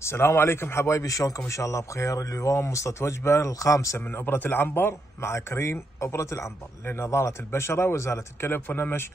السلام عليكم حبايبي شلونكم؟ إن شاء الله بخير. اليوم وصلت وجبه الخامسة من أبرة العنبر مع كريم أبرة العنبر لنضاره البشرة وازاله الكلف ونمش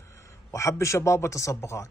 وحب الشباب والتصبغات.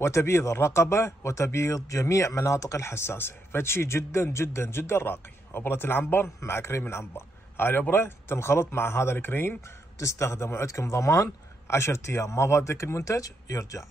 وتبييض الرقبة وتبييض جميع مناطق الحساسة. فشي جدا جدا جدا راقي. أبرة العنبر مع كريم العنبر. هاي الابره تنخلط مع هذا الكريم تستخدم وعندكم ضمان 10 أيام. ما فاتك المنتج؟ يرجع.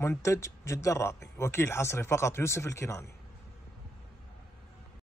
منتج جدا راقي. وكيل حصري فقط يوسف الكناني.